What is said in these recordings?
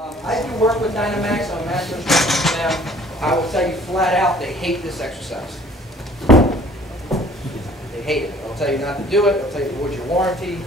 Um, I do work with Dynamax, I'm master. I will tell you flat out, they hate this exercise. They hate it. I'll tell you not to do it, I'll tell you to avoid your warranty.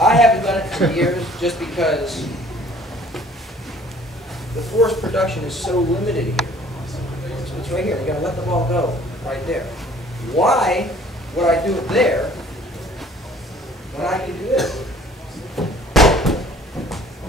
I haven't done it for years just because the force production is so limited here. It's- It's right here, you gotta let the ball go, right there. Why would I do it there when I can do this?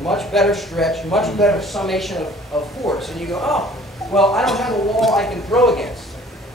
Much better stretch, much better summation of, of force. And you go, oh, well, I don't have a wall I can throw against.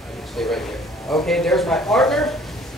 I can stay right here. Okay, there's my partner.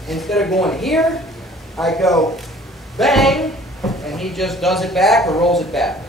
Instead of going here, I go bang, and he just does it back or rolls it back.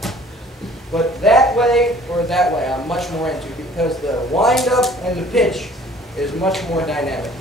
But that way or that way, I'm much more into because the wind up and the pitch is much more dynamic.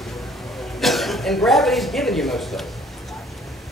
And gravity's giving you most of it.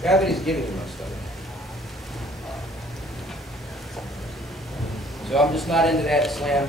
Gravity's giving you most of it. So I'm just not into that slam.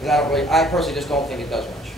And I don't really, I personally just don't think it does much.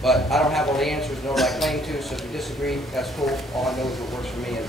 But I don't have all the answers, nor do I claim to, so if you disagree, that's cool. All I know is what works for me, and,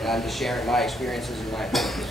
and I'm just sharing my experiences and my opinions.